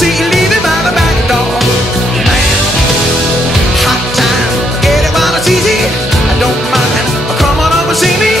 see you leaving by the back door. Man, hot time, easy. I don't mind. Come on over, see me.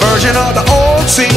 version of the old scene.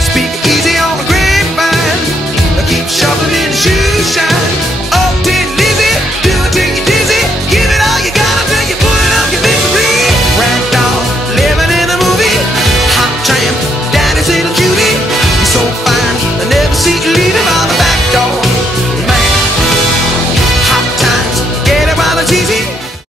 Speak easy on the grapevine. Keep shoveling in the shoe shine.